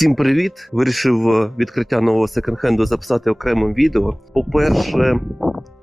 Всім привіт! Вирішив е, відкриття нового секонд-хенду записати окремим відео. По-перше,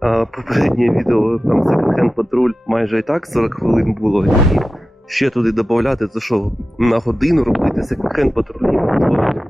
е, попереднє відео там секонд-хенд патруль майже і так 40 хвилин було. І ще туди додати, це що на годину робити секонд-хенд патрульні.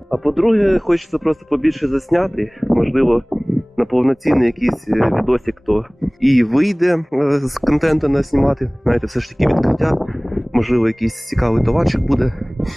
А по-друге, хочеться просто побільше засняти. Можливо, на повноцінний якийсь е, відосик, то і вийде з контенту на знімати. Знаєте, все ж таки відкриття. Можливо, якийсь цікавий товарчик буде.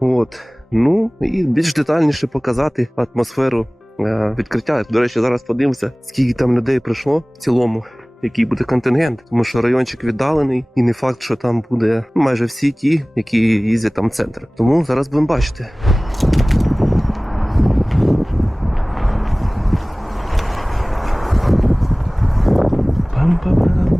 От. Ну і більш детальніше показати атмосферу е, відкриття. До речі, зараз подивимося, скільки там людей прийшло в цілому, який буде контингент, тому що райончик віддалений, і не факт, що там буде майже всі ті, які їздять там в центр. Тому зараз будемо бачити.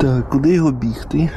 Так, куди його бігти?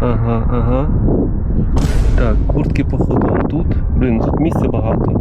Ага, ага. Так, куртки походу тут. Блін, тут місця багато.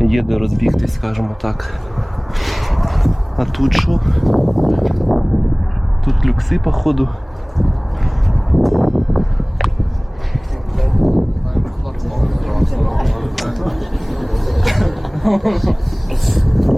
Є де розбігтись, скажімо так. А тут що? Тут люкси, походу.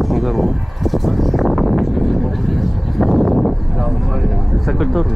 Здорово. Це культурно.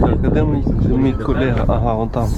Так, де мій, мій колега? Ага, он там.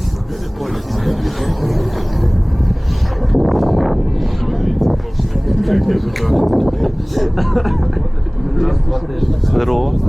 Здорово.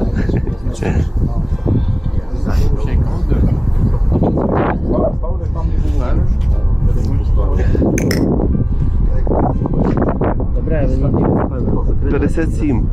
57.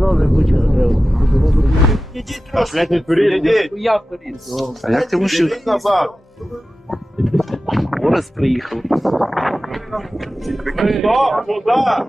Добре, будь закрив. Я вперед. А як ти вишив? назад. Орес приїхав. Хто? Куда?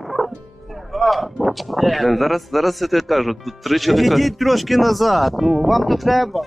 Блін, Зараз, зараз я тобі кажу, тут три чоловіка, Ідіть трошки назад. Ну вам то треба.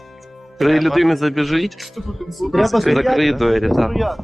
три людини забіжить, Треба закриє двері. Так. стояти.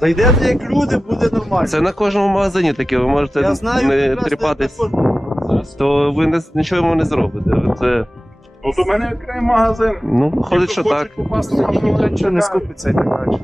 Зайдете як люди, буде нормально. Це на кожному магазині таке, ви можете Я знаю, не прекрасно, тріпатись, я то ви не, нічого йому не зробите. Це, От у мене окремий магазин. ну, виходить, що так. хоче попасти ніхто нічого не скупиться і так далі.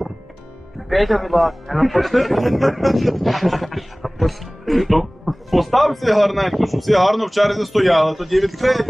То Постав всі гарненько, щоб всі гарно в черзі стояли, тоді відкриють.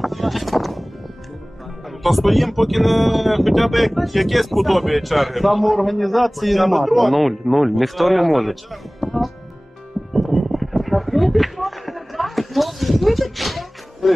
То стоїмо, поки не хоча б як- якесь подобіє черги. Самоорганізації Хоча б немає. трохи. Нуль, нуль, ніхто не може.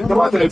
Давайте,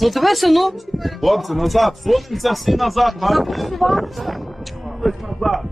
Ну дивися, ну. хлопці, назад, сунемося всі назад, гарно. назад.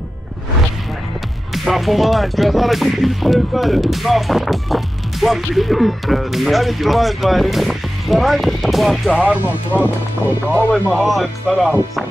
Так, помаленьку, я зараз тільки відкрию двері. Браво. Хлопці, я відкриваю двері. Старайтесь, будь ласка, гарно, акуратно. Новий магазин, старалися.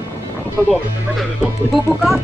Все добре, не кажи добре. По боках.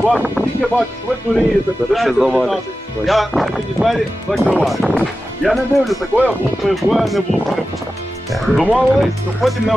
Хлопці, тільки бачу, що ви дурієте. ще завалять. Я ці двері закриваю. Я не дивлюся, кого я влупив, кого я не влупив. Домовились, то потім не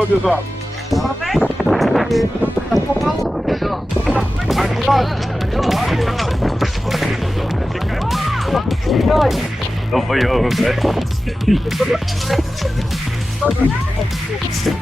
обіжав.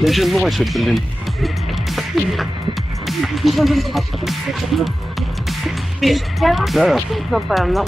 Я сейчас бывает, что блин. Да. Напевно,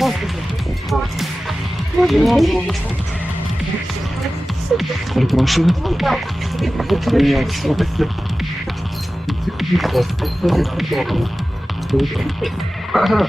Прошу. Ага.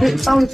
Перепрошую.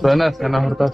ПНС я нагортав.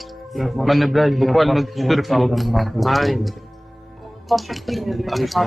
У мене, блядь, буквально 4 хвилини. О.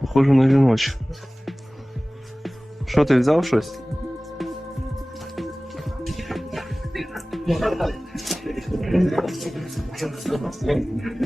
Похоже на жіночі. Що ти взяв щось?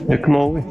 Як новий.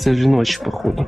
Це жіночі, походу.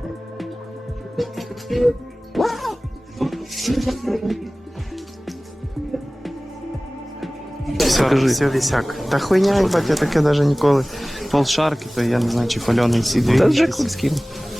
Все, все висяк. Та хуйня, їбать, я таке даже ніколи. Полшарки, то я не знаю, чи пальоний ці дві. Та якісь.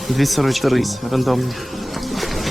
Дві сорочки рандомні.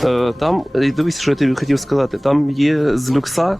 Е, Там, і дивись, що я тобі хотів сказати. Там є з люкса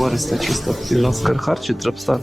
Ориста чисто піднос. Кархар чи Трапстар.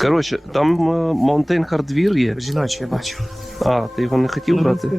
Коротше, там е, Mountain Hardware є. Жіночі, я бачу. А, ти його не хотів брати?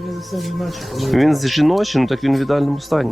Він з жіночий, ну так він в ідеальному стані.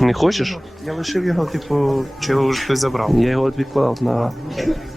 Не хочеш? Я лишив його, типу, чи його вже хтось забрав. Я його відклав на.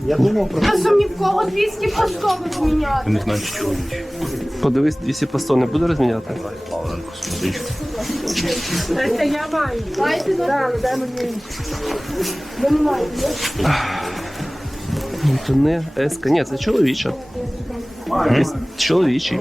Я А що мені в кого 200 постових поміняти? Подивись, 200 по 100 не буде розміняти? Це я маю. Дайте на дай мені. Ви не маєте. Ну, То не еска. Ні, це чоловіча. Чоловічий.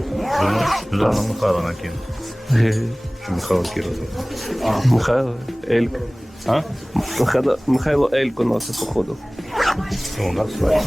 Жана Михайло накинув. Ге. Михайло Кірозов. Михайло Елько. А? Михайло, Михайло Елько носить, походу. Ну, у нас свадьба.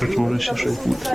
Тут може ще щось бути.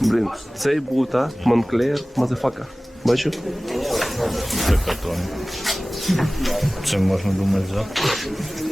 Блін, цей був, та? Монклер, мазефака. Бачив? Це картон. Це можна думати за.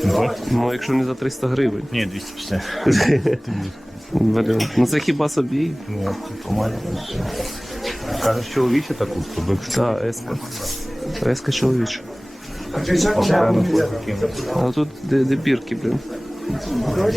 Ну, Ну, якщо не за 300 гривень. Ні, 250. Блін, ну це хіба собі? Ну, от, це команда. Кажеш, чоловіче таку, то би Та, еска. Еска чоловіча. А тут де, де бірки, блін.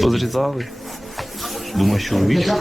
Позрізали. Думаєш, чоловіче?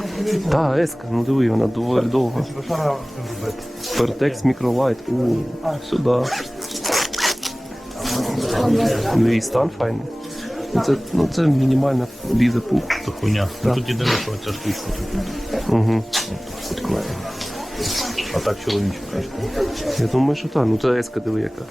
Та, еска, ну диви, вона доволі довга. Pertex Microlight. У, сюди. Ну і стан файний. Ну це, ну, це мінімальна лізе пух. То хуйня. Ну тут єдине, що ця штучка тут. Угу. А так чоловіче, кажеш. Я думаю, що так. Ну це еска диви яка.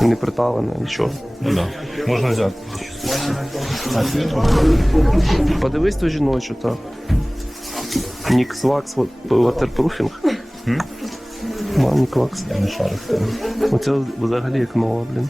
Не приталена, нічого. Ну так. Да. Можна взяти. Подивись ту жіночу, так. Нікс Вакс Waterproofing. М? Мам, Вакс. Я не тому. Оце взагалі як нова, блін.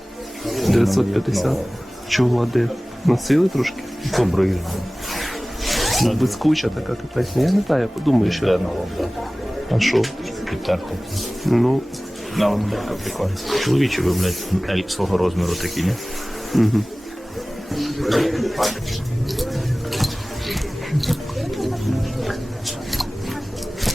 950. Чого, де? Носили трошки? Побрижно. Ну, Блискуча така капець. Ну, Я не знаю, я подумаю, що. А що? Підтерто. Ну, На воно така прикольна. Чоловічі ви, блядь, ель свого розміру такі, ні? угу.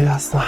Ясно.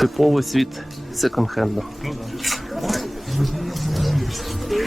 Типовий світ секонд-хенду.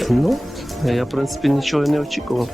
Ну, я, в принципі, нічого не очікував.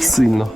Сильно.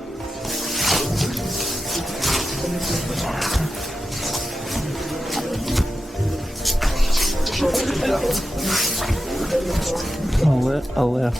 Але, але.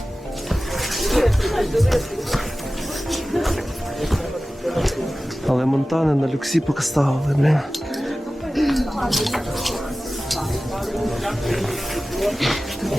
Але Монтани на люксі поставили, блін.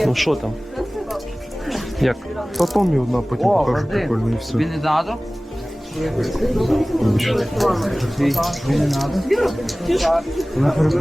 Ну що там? Як? Та там і одна потім покажу прикольно і все. не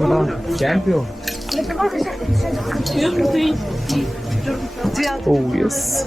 надо? Чемпіон? Оу, єс.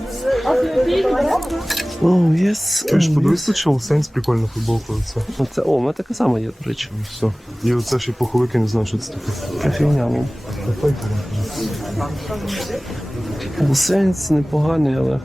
Оу, єс. Ти ж подивися, що у Сенс прикольна футболка оце. Оце, о, у мене така сама є, до речі. І все. І оце ще й пуховики, не знаю, що це таке. Така фігня, ну. Сенс непоганий, але.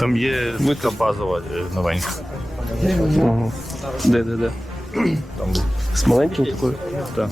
Там є така базова е, новенька. Ага. Де, де, де? Там З маленьким такою? Так.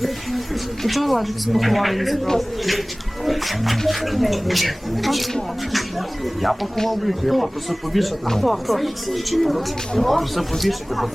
Мам? Чого ладжик не зібрав? Я пакував, блін, я попросив повішати. Хто, хто? Попросив повішати, ж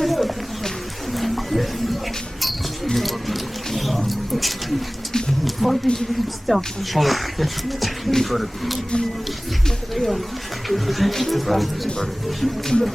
Стьоп.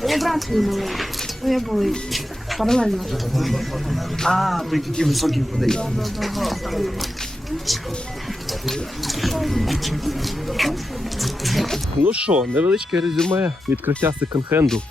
Я брат свій. Паралельно. А, той такий високий подає. Ну що, невеличке резюме відкриття секонд-хенду.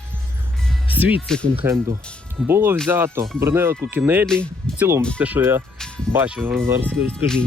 Світ секонд-хенду. Було взято Брунело Кукінелі. В цілому те, що я бачив, зараз розкажу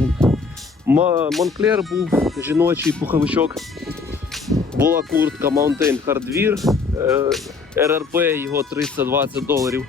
вам. Монклер був жіночий пуховичок. Була куртка Mountain Hardwear, е, РРП його 320 доларів.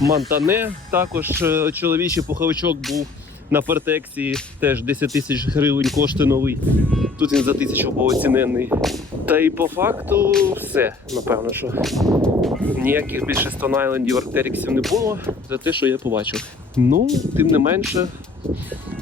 Монтане також е, чоловічий пуховичок був на Фертексі, теж 10 тисяч гривень коштує новий. Тут він за тисячу був оцінений. Та і по факту все, напевно, що ніяких більше Stone Island Арктеріксів не було за те, що я побачив. Ну, тим не менше,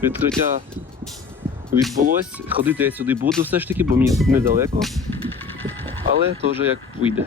відкриття відбулось. Ходити я сюди буду все ж таки, бо мені недалеко. Але то вже як вийде.